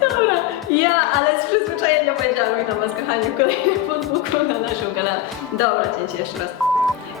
Dobra, ja, ale z przyzwyczajenia powiedziałam, witam was kochani w kolejnym podbuku na naszym kanale. Dobra, cięcie jeszcze raz.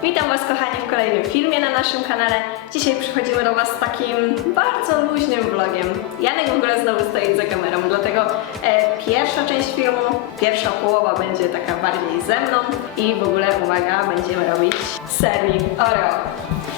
Witam was kochani w kolejnym filmie na naszym kanale. Dzisiaj przychodzimy do was z takim bardzo luźnym vlogiem. Janek w ogóle znowu stoi za kamerą, dlatego e, pierwsza część filmu, pierwsza połowa będzie taka bardziej ze mną i w ogóle, uwaga, będziemy robić sernik Oreo.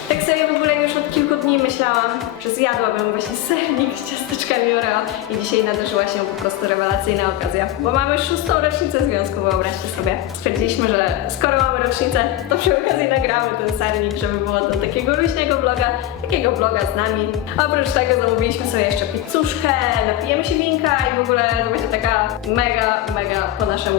Tak sobie w ogóle kilku dni myślałam, że zjadłabym właśnie sernik z ciasteczkami Oreo i dzisiaj nadarzyła się po prostu rewelacyjna okazja, bo mamy szóstą rocznicę związku, wyobraźcie sobie. Stwierdziliśmy, że skoro mamy rocznicę, to przy okazji nagramy ten sernik, żeby było to takiego luźnego vloga, takiego vloga z nami. Oprócz tego zamówiliśmy sobie jeszcze pizzuszkę, napijemy się winka i w ogóle to będzie taka mega, mega po naszemu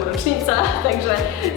rocznica, także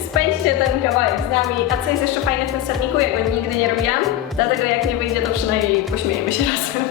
spędźcie ten kawałek z nami. A co jest jeszcze fajne w tym serniku, ja go nigdy nie robiłam, dlatego jak nie wyjdzie, to przynajmniej pośmiejemy się razem.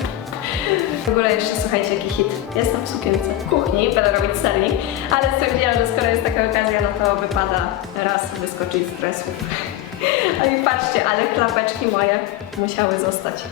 W ogóle jeszcze słuchajcie, jaki hit. Jestem w sukience w kuchni, będę robić sernik, ale stwierdziłam, że skoro jest taka okazja, no to wypada raz wyskoczyć z dresów. A i patrzcie, ale klapeczki moje musiały zostać.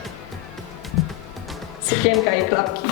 Sukienka i klapki.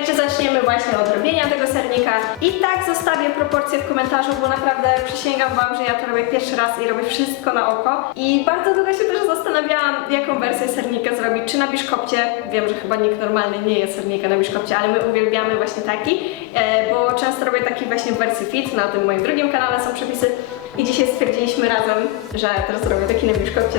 Także zaczniemy właśnie od robienia tego sernika. I tak zostawię proporcje w komentarzu, bo naprawdę przysięgam Wam, że ja to robię pierwszy raz i robię wszystko na oko. I bardzo długo się też zastanawiałam, jaką wersję sernika zrobić. Czy na biszkopcie, wiem, że chyba nikt normalny nie je sernika na biszkopcie, ale my uwielbiamy właśnie taki, e, bo często robię taki właśnie w wersji fit, na tym moim drugim kanale są przepisy. I dzisiaj stwierdziliśmy razem, że teraz robię taki na biszkopcie,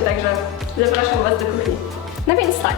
także zapraszam Was do kuchni. No więc tak,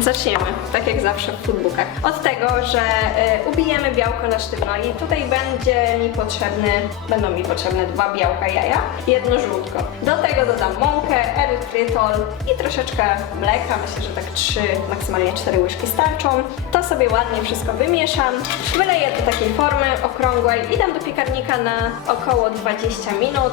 zaczniemy, tak jak zawsze w foodbookach. Od tego, że y, ubijemy białko na sztywno i tutaj będzie mi potrzebny, będą mi potrzebne dwa białka jaja, jedno żółtko. Do tego dodam mąkę, erytrytol i troszeczkę mleka, myślę, że tak 3, maksymalnie 4 łyżki starczą. To sobie ładnie wszystko wymieszam, wyleję do takiej formy okrągłej i dam do piekarnika na około 20 minut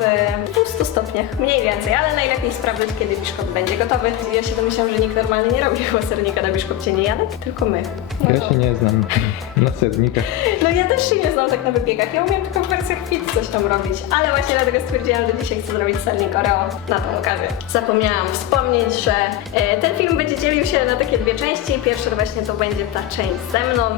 y, w 200 stopniach, mniej więcej, ale najlepiej sprawdzić, kiedy biszkopt będzie gotowy. Ja się domyślam, że nikt normalnie nie robi chyba sernika na biszkopcie, nie Janek? Tylko my. No Ja to- się nie znam na sernikach. no ja też się nie znam tak na wypiekach. Ja umiem tylko w wersjach fit coś tam robić. Ale właśnie dlatego stwierdziłam, że dzisiaj chcę zrobić sernik Oreo na tą okazję. Zapomniałam wspomnieć, że e, ten film będzie dzielił się na takie dwie części. Pierwsza właśnie to będzie ta część ze mną,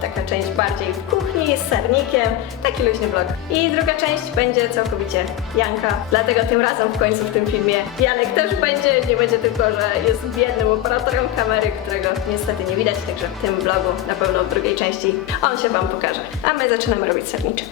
taka część bardziej w kuchni, z sernikiem, taki luźny vlog. I druga część będzie całkowicie Janka. Dlatego tym razem w końcu w tym filmie Janek też będzie. Nie będzie tylko, że jest biednym operatorem kamery, którego niestety nie widać, także w tym vlogu na pewno w drugiej części on się Wam pokaże. A my zaczynamy robić serniczek.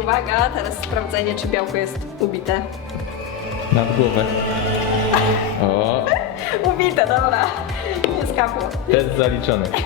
Uwaga, teraz sprawdzenie, czy białko jest ubite. Nad głowę. O, Ubite, dobra. Nie skapło. test zaliczony.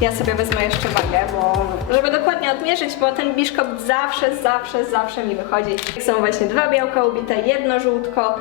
Ja sobie wezmę jeszcze wagę, bo żeby dokładnie odmierzyć, bo ten biszkopt zawsze, zawsze, zawsze mi wychodzi. Są właśnie dwa białka ubite, jedno żółtko.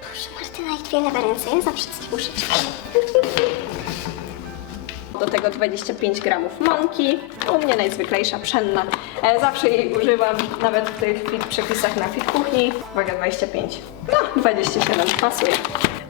Proszę Martyna i dwie lewe ręce, ja zawsze coś muszę. Do tego 25 gramów mąki. U mnie najzwyklejsza pszenna. E, zawsze jej używam, nawet w tych fit przepisach na fit kuchni. Uwaga, 25. No, 27 pasuje.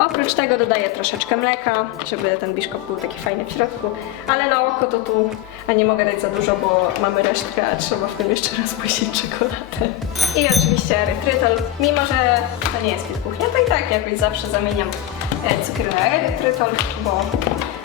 Oprócz tego dodaję troszeczkę mleka, żeby ten biszkopt był taki fajny w środku. Ale na oko to tu, a nie mogę dać za dużo, bo mamy resztkę, a trzeba w tym jeszcze raz posieć czekoladę. I oczywiście erytrytol. Mimo, że to nie jest fit kuchnia, to i tak jakoś zawsze zamieniam e, cukier na erytrytol, bo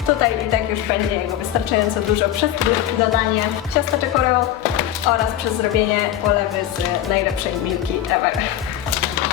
Tutaj i tak już będzie jego wystarczająco dużo przez dodanie ciasteczek Oreo oraz przez zrobienie polewy z najlepszej milki ever.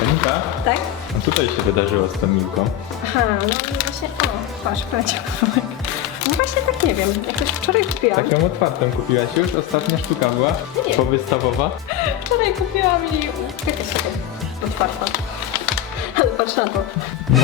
Monika, Tak? a tutaj się wydarzyło z tą Milką. Aha, no właśnie, o, patrz, poleciał kawałek. No właśnie tak nie wiem, jakoś wczoraj kupiłam. Taką otwartą kupiłaś już? Ostatnia sztuka była? Nie. Powystawowa? Wczoraj kupiłam i jakaś taka otwarta. Ale patrz na to. No,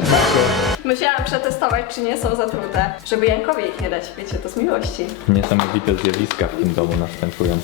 tako. Musiałam przetestować, czy nie są zatrute, żeby Jankowi ich nie dać. Wiecie, to z miłości. Niesamowite zjawiska w tym domu następują.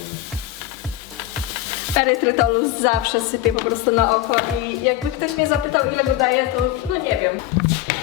Erytrytolu zawsze sypię po prostu na oko i jakby ktoś mnie zapytał ile go daję, to no nie wiem.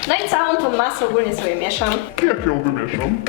No i całą tą masę ogólnie sobie mieszam. Jak ją wymieszam?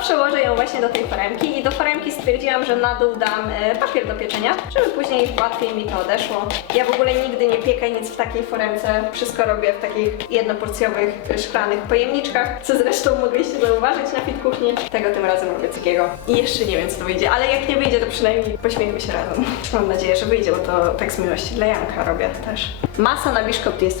Przełożę ją właśnie do tej foremki i do foremki stwierdziłam, że na dół dam e, papier do pieczenia, żeby później łatwiej mi to odeszło. Ja w ogóle nigdy nie piekę nic w takiej foremce, wszystko robię w takich jednoporcjowych e, szklanych pojemniczkach, co zresztą mogliście zauważyć na fit kuchni. Tego tym razem robię takiego. I jeszcze nie wiem co to wyjdzie, ale jak nie wyjdzie to przynajmniej pośmiejmy się razem. Mam nadzieję, że wyjdzie, bo to tak z miłości dla Janka robię też. Masa na biszkopt jest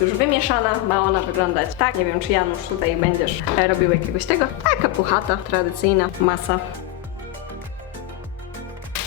już wymieszana, ma ona wyglądać tak. Nie wiem czy Janusz tutaj będziesz e, robił jakiegoś tego. Taka puchata, tradycyjna masa.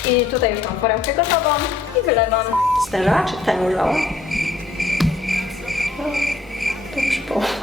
I tutaj już mam foremkę gotową i wylewam stęża czy tężą. To przypomnę.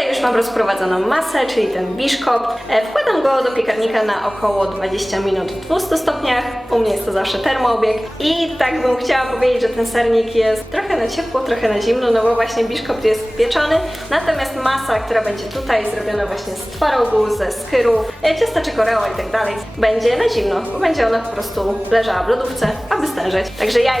Już mam rozprowadzoną masę, czyli ten biszkopt. E, Wkładam go do piekarnika na około 20 minut w 200 stopniach. U mnie jest to zawsze termoobieg. I tak bym chciała powiedzieć, że ten sernik jest trochę na ciepło, trochę na zimno, no bo właśnie biszkopt jest pieczony. Natomiast masa, która będzie tutaj zrobiona właśnie z twarogu, ze skyru, e, ciasteczek oreo i tak dalej, będzie na zimno, bo będzie ona po prostu leżała w lodówce, aby stężeć. Także ja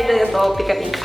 idę do piekarnika.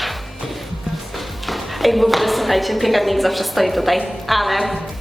Ej, w ogóle słuchajcie, piekarnik zawsze stoi tutaj, ale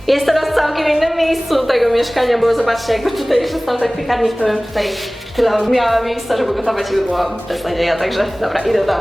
jest teraz w całkiem innym miejscu tego mieszkania, bo zobaczcie, jakby tutaj jeszcze stał tak piekarnik, to bym tutaj tyle miała miejsca, żeby gotować i by było beznadzieja, także dobra, idę tam.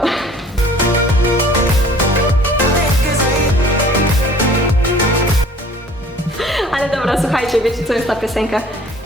Ale dobra, słuchajcie, wiecie co jest ta piosenka?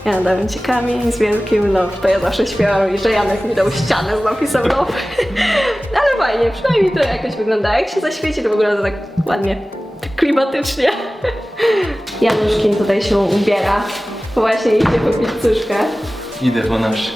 Ja dałem ci kamień z wielkim love. To ja zawsze śpiewam i że Janek mi dał ścianę z napisem love. Ale fajnie, przynajmniej to jakoś wygląda. Jak się zaświeci, to wygląda tak ładnie, tak klimatycznie. Januszkin tutaj się ubiera. Właśnie idzie po pizzuszkę. Idę po nasz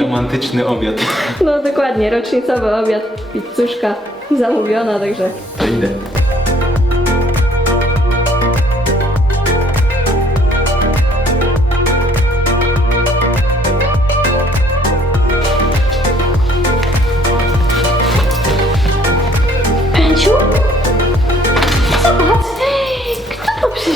romantyczny obiad. No dokładnie, rocznicowy obiad, pizzuszka zamówiona, także To idę.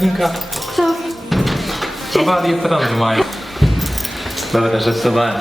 Halinka. Co? Awarię prądu mają. Dobra, żartowałem.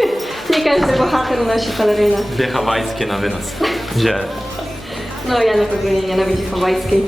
Nie każdy bohater nosi pelerynę. Dwie hawajskie na wynos. Gdzie? No ja na pewno nie nienawidzi hawajskiej.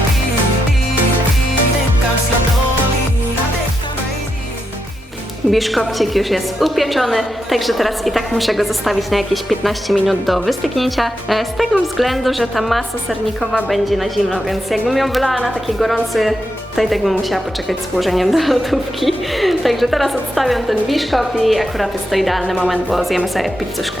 Biszkopcik już jest upieczony, także teraz i tak muszę go zostawić na jakieś 15 minut do wystygnięcia. E, Z tego względu, że ta masa sernikowa będzie na zimno, więc jakbym ją wylała na taki gorący, to i tak bym musiała poczekać z włożeniem do lodówki. Także teraz odstawiam ten biszkop i akurat jest to idealny moment, bo zjemy sobie pizzuszkę.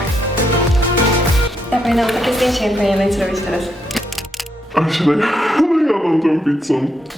Ja powinnam takie zdjęcie nie powinienem zrobić teraz. A się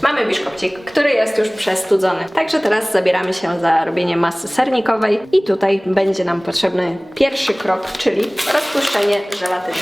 Mamy biszkopcik, który jest już przestudzony. Także teraz zabieramy się za robienie masy sernikowej i tutaj będzie nam potrzebny pierwszy krok, czyli rozpuszczenie żelatyny.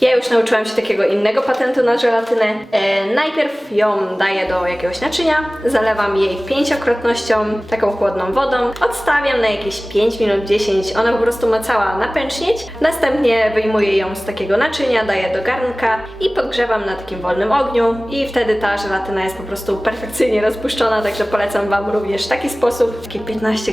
Ja już nauczyłam się takiego innego patentu na żelatynę. E, najpierw ją daję do jakiegoś naczynia, zalewam jej pięciokrotnością, taką chłodną wodą, odstawiam na jakieś 5 minut, 10, ona po prostu ma cała napęcznieć. Następnie wyjmuję ją z takiego naczynia, daję do garnka i podgrzewam na takim wolnym ogniu i wtedy ta żelatyna jest po prostu perfekcyjnie rozpuszczona, także polecam Wam również taki sposób. Takie 15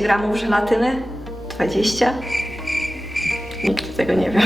gramów żelatyny, 20. Nikt tego nie wie.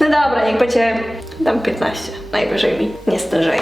No dobra, niech będzie dam 15. Najwyżej mi nie stężeje.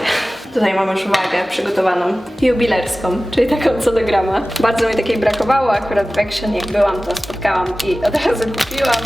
Tutaj mam już wagę przygotowaną jubilerską, czyli taką co do grama. Bardzo mi takiej brakowało, akurat w Action jak byłam, to spotkałam i od razu kupiłam.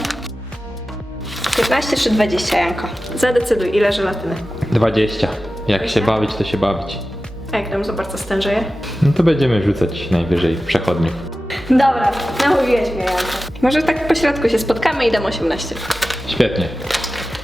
15 czy 20, Janko? Zadecyduj, ile żelatyny. 20. Jak się bawić, to się bawić. A jak tam za bardzo stężeje? No to będziemy rzucać najwyżej przechodniów. Dobra, namówiłeś mnie, Janko. Może tak po środku się spotkamy i dam 18. Świetnie.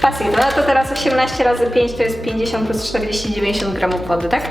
No to teraz 18 razy 5 to jest 50 plus 40, 90 gramów wody, tak?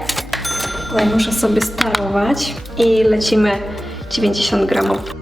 Tutaj muszę sobie starować i lecimy 90 gramów.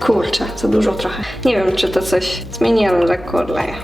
Kurczę, za dużo trochę. Nie wiem, czy to coś zmieni, ale lekko odleję.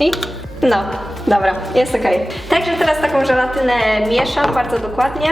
I no, dobra, jest ok. Także teraz taką żelatynę mieszam bardzo dokładnie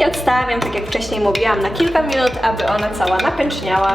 i odstawiam, tak jak wcześniej mówiłam, na kilka minut, aby ona cała napęczniała.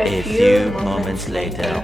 A few moments later.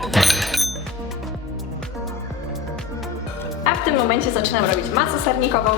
Tym momencie zaczynam robić masę sernikową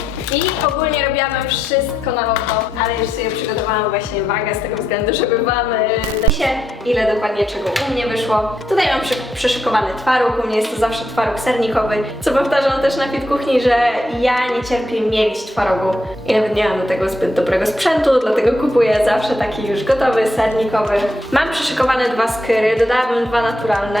i ogólnie robiłabym wszystko na oko, ale już sobie przygotowałam właśnie wagę z tego względu, żeby Wam y, dać się ile dokładnie czego u mnie wyszło. Tutaj mam przy, przyszykowany twaróg, u mnie jest to zawsze twaróg sernikowy, co powtarzam też na Fit Kuchni, że ja nie cierpię mielić twarogu i nawet nie mam do tego zbyt dobrego sprzętu, dlatego kupuję zawsze taki już gotowy, sernikowy. Mam przyszykowane dwa skyry, dodałabym dwa naturalne,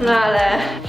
no ale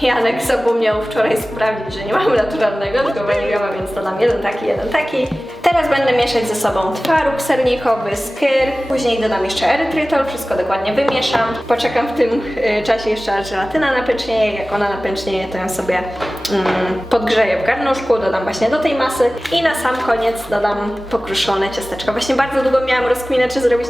Janek zapomniał wczoraj sprawdzić, że nie mamy naturalnego, tylko waniliowe, więc dodam jeden taki, jeden taki. Teraz będę mieszać ze sobą twaróg sernikowy, skyr, później dodam jeszcze erytrytol, wszystko dokładnie wymieszam. Poczekam w tym y, czasie jeszcze aż żelatyna napęcznieje, jak ona napęcznieje, to ją sobie mm, podgrzeję w garnuszku, dodam właśnie do tej masy i na sam koniec dodam pokruszone ciasteczka. Właśnie bardzo długo miałam rozkminę, czy zrobić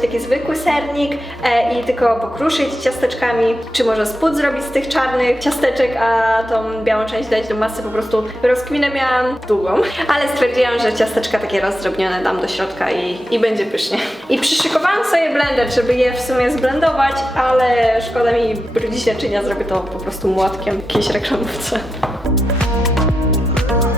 taki zwykły sernik e, i tylko pokruszyć ciasteczkami, czy może spód zrobić z tych czarnych ciasteczek, a tą białą część dać do masy. Po prostu rozkminę miałam długą, ale stwierdziłam, że ciasteczka takie rozdrobnione dam do środka i, i będzie pysznie. I przyszykowałam sobie blender, żeby je w sumie zblendować, ale szkoda mi brudzić naczynia, zrobię to po prostu młotkiem jakiejś reklamówce.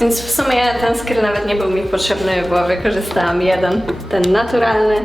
Więc w sumie ten skry nawet nie był mi potrzebny, bo wykorzystałam jeden, ten naturalny.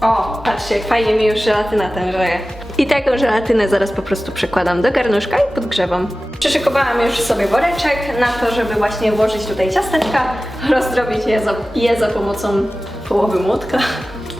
O, patrzcie, fajnie mi już żelatyna tężeje. I taką żelatynę zaraz po prostu przekładam do garnuszka i podgrzewam. Przyszykowałam już sobie woreczek na to, żeby właśnie włożyć tutaj ciasteczka, rozdrobić je za, je za pomocą połowy młotka.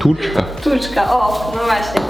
Tłuczka. Tuczka, o, no właśnie.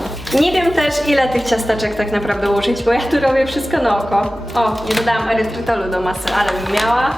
Nie wiem też ile tych ciasteczek tak naprawdę użyć, bo ja tu robię wszystko na oko. O, nie dodałam erytrytolu do masy, ale bym miała.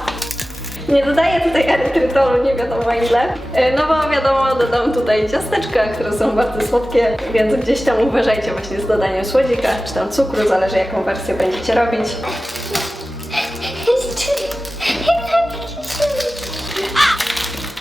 Nie dodaję tutaj erytrytolu, nie wiadomo ile. E, No bo wiadomo, dodam tutaj ciasteczka, które są bardzo słodkie, więc gdzieś tam uważajcie właśnie z dodaniem słodzika, czy tam cukru, zależy jaką wersję będziecie robić.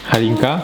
Halinka,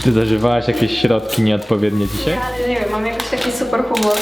czy ty zażywałaś jakieś środki nieodpowiednie dzisiaj? Ale nie wiem, mam jakiś taki super humor.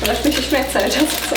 Teraz mi się śmiać cały czas chce.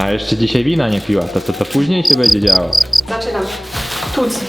A jeszcze dzisiaj wina nie piła, to co to później się będzie działo? Zaczynam. Tuc.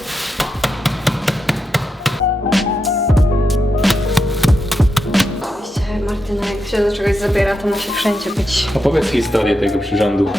Oczywiście Martyna jak się do czegoś zabiera, to musi wszędzie być. Opowiedz historię tego przyrządu.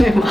Nie ma.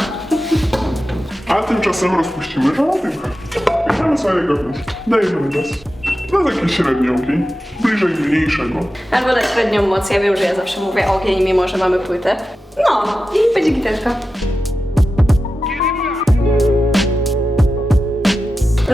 A tymczasem rozpuścimy żelatynkę. Bierzemy sobie garnusz. Dajemy gaz. Na taki średni ogień. Bliżej mniejszego. Albo dać średnią moc. Ja wiem, że ja zawsze mówię ogień, mimo że mamy płytę. No, i będzie giterka.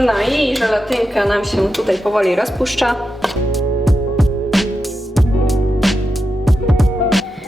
No i żelatynka nam się tutaj powoli rozpuszcza.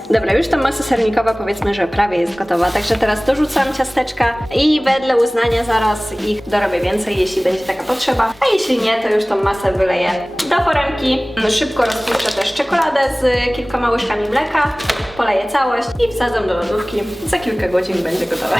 Dobra, już ta masa sernikowa powiedzmy, że prawie jest gotowa, także teraz dorzucam ciasteczka i wedle uznania zaraz ich dorobię więcej, jeśli będzie taka potrzeba, a jeśli nie, to już tą masę wyleję do foremki. Szybko rozpuszczę też czekoladę z kilkoma łyżkami mleka, poleję całość i wsadzam do lodówki. Za kilka godzin będzie gotowe.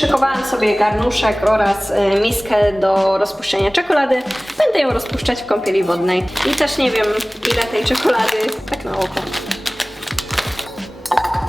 Przeszykowałam sobie garnuszek oraz y, miskę do rozpuszczenia czekolady. Będę ją rozpuszczać w kąpieli wodnej. I też nie wiem ile tej czekolady, tak na oko.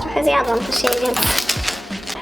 Trochę zjadłam też jej, więc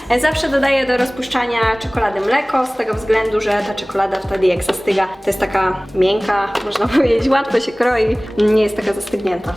E, Zawsze dodaję do rozpuszczania czekolady mleko, z tego względu, że ta czekolada wtedy jak zastyga, to jest taka miękka, można powiedzieć, łatwo się kroi, nie jest taka zastygnięta.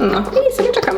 No i sobie czekam.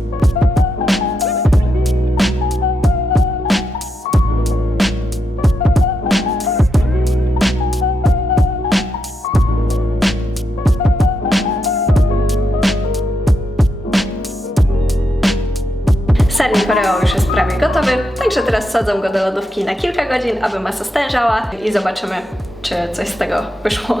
Także teraz wsadzam go do lodówki na kilka godzin, aby masa stężała i zobaczymy, czy coś z tego wyszło.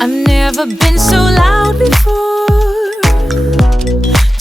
I've never been so loud before.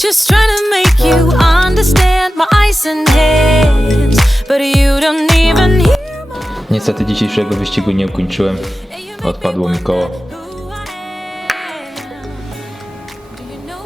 Just trying to make you understand my eyes and hands. But you don't even hear Niestety dzisiejszego wyścigu nie ukończyłem. Odpadło mi koło.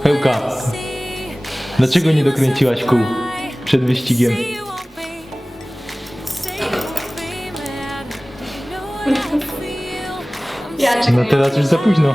Hełka. Dlaczego nie dokręciłaś kół przed wyścigiem? No teraz już za późno.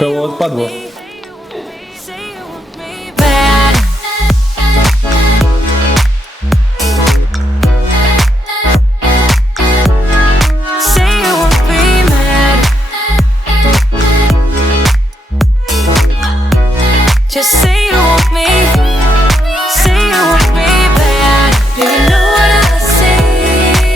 Koło odpadło.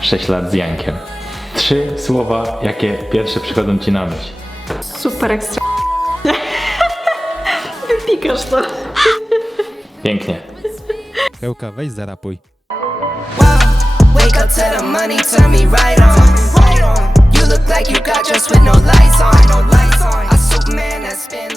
6 lat z Jankiem? Trzy słowa, jakie pierwsze przychodzą ci na myśl. Super ekstra. Wypikasz to. Pięknie. Hełka, weź zarapuj. Wake up to the money, turn me right on. Right on. You look like you got dressed with no lights on. No lights on. A Superman that spin like a cycle.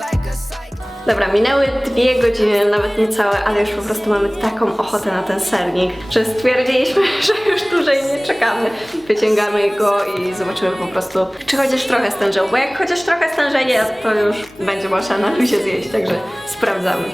Dobra, minęły dwie godziny, nawet niecałe, ale już po prostu mamy taką ochotę na ten sernik, że stwierdziliśmy, że już dłużej nie czekamy. Wyciągamy go i zobaczymy po prostu, czy chociaż trochę stężał, bo jak chociaż trochę stężenie, to już będzie można na luzie zjeść, także sprawdzamy.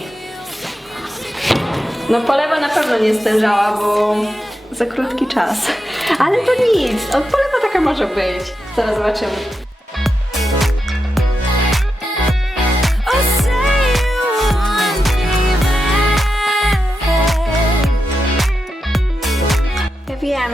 No polewa na pewno nie stężała, bo za krótki czas. Ale to nic, o, polewa taka może być. Zaraz zobaczymy.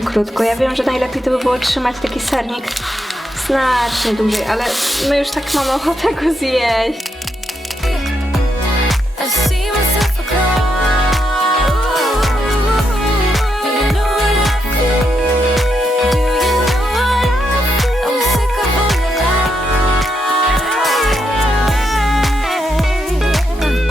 Krótko, ja wiem, że najlepiej to by było trzymać taki sernik znacznie dłużej, ale my już tak mamy ochotę go zjeść.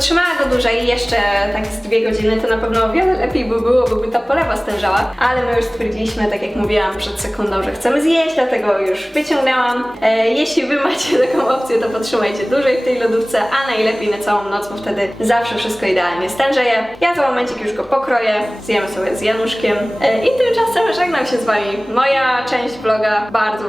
Potrzymała go dłużej, jeszcze tak z dwie godziny, to na pewno o wiele lepiej by było, by ta polewa stężała, ale my już stwierdziliśmy, tak jak mówiłam przed sekundą, że chcemy zjeść, dlatego już wyciągnęłam. E, jeśli wy macie taką opcję, to potrzymajcie dłużej w tej lodówce, a najlepiej na całą noc, bo wtedy zawsze wszystko idealnie stężeje. Ja za momencik już go pokroję, zjemy sobie z Januszkiem e, i tymczasem żegnam się z wami. Moja część vloga, bardzo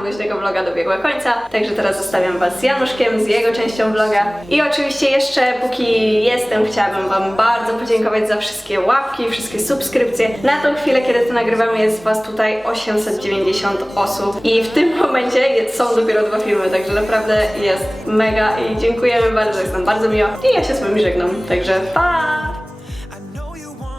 luźnego vloga dobiegła końca, także teraz zostawiam was z Januszkiem, z jego częścią vloga i oczywiście jeszcze póki jestem, chciałabym wam bardzo podziękować za wszystkie łapki, wszystkie subskrypcje. Na tą chwilę, kiedy to nagrywamy, jest was tutaj 890 osób i w tym momencie są dopiero dwa filmy, także naprawdę jest mega i dziękujemy bardzo, jest nam bardzo miło i ja się z wami żegnam, także pa!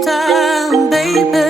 time, baby.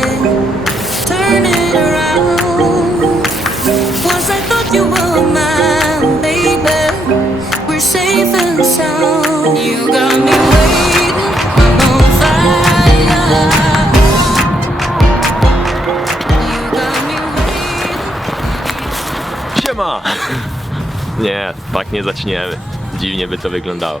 Dziwnie by to wyglądało.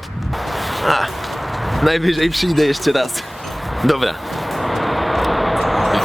A, najwyżej przyjdę jeszcze raz. Dobra.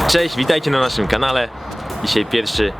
Cześć, witajcie na naszym kanale. Dzisiaj pierwszy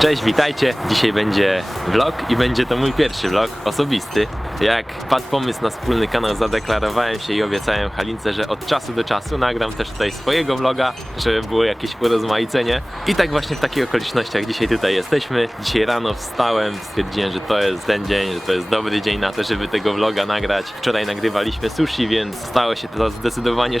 Cześć, witajcie. Dzisiaj będzie vlog i będzie to mój pierwszy vlog osobisty. Jak padł pomysł na wspólny kanał, zadeklarowałem się i obiecałem Halince, że od czasu do czasu nagram też tutaj swojego vloga, żeby było jakieś urozmaicenie. I tak właśnie w takich okolicznościach dzisiaj tutaj jesteśmy. Dzisiaj rano wstałem, stwierdziłem, że to jest ten dzień, że to jest dobry dzień na to, żeby tego vloga nagrać. Wczoraj nagrywaliśmy sushi, więc stało się to zdecydowanie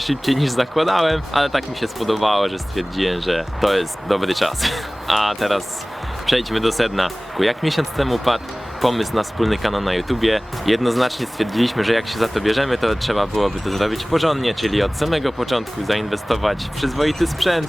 szybciej niż zakładałem, ale tak mi się spodobało, że stwierdziłem, że to jest dobry czas. A teraz Przejdźmy do sedna. Jak miesiąc temu padł pomysł na wspólny kanał na YouTubie, jednoznacznie stwierdziliśmy, że jak się za to bierzemy, to trzeba byłoby to zrobić porządnie, czyli od samego początku zainwestować w przyzwoity sprzęt,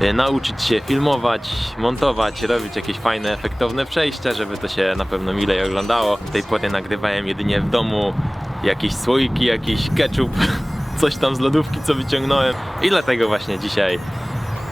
e, nauczyć się filmować, montować, robić jakieś fajne, efektowne przejścia, żeby to się na pewno milej oglądało. Do tej pory nagrywałem jedynie w domu jakieś słoiki, jakiś ketchup, coś tam z lodówki, co wyciągnąłem i dlatego właśnie dzisiaj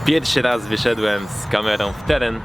Pierwszy raz wyszedłem z kamerą w teren.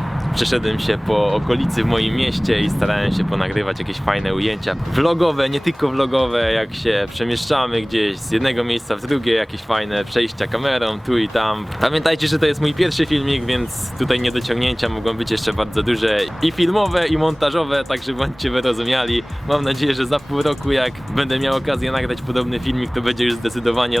Przeszedłem się po okolicy w moim mieście i starałem się ponagrywać jakieś fajne ujęcia vlogowe, nie tylko vlogowe, jak się przemieszczamy gdzieś z jednego miejsca w drugie, jakieś fajne przejścia kamerą tu i tam. Pamiętajcie, że to jest mój pierwszy filmik, więc tutaj niedociągnięcia mogą być jeszcze bardzo duże i filmowe, i montażowe, także bądźcie wyrozumiali. Mam nadzieję, że za pół roku, jak będę miał okazję nagrać podobny filmik, to będzie już zdecydowanie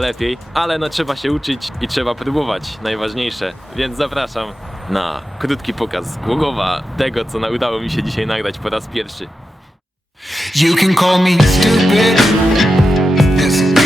lepiej, ale no trzeba się uczyć i trzeba próbować, najważniejsze, więc zapraszam na krótki pokaz Głogowa tego, co udało mi się dzisiaj nagrać po raz pierwszy. You can call me stupid.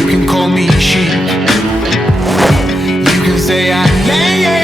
You can call me sheep. You can say I'm lazy.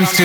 Comes to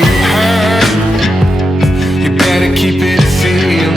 you better keep it sealed.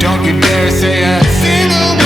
Don't you dare say a single.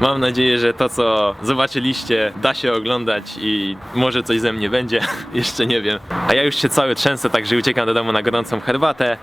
Mam nadzieję, że to co zobaczyliście da się oglądać i może coś ze mnie będzie, jeszcze nie wiem. A ja już się cały trzęsę, także uciekam do domu na gorącą herbatę.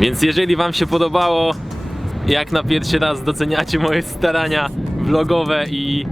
Więc jeżeli wam się podobało, jak na pierwszy raz doceniacie moje starania vlogowe i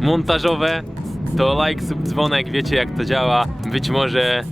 montażowe, to like, sub, dzwonek, wiecie jak to działa. Być może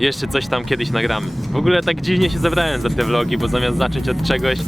jeszcze coś tam kiedyś nagramy. W ogóle tak dziwnie się zabrałem za te vlogi, bo zamiast zacząć od czegoś,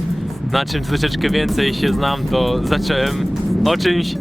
na czym troszeczkę więcej się znam, to zacząłem o czymś,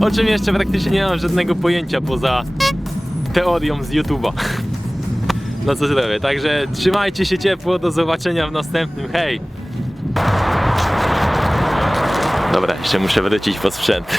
o czym jeszcze praktycznie nie mam żadnego pojęcia poza teorią z YouTube'a. No co zrobię, także trzymajcie się ciepło, do zobaczenia w następnym, hej! Dobra, jeszcze muszę wrócić po sprzęt.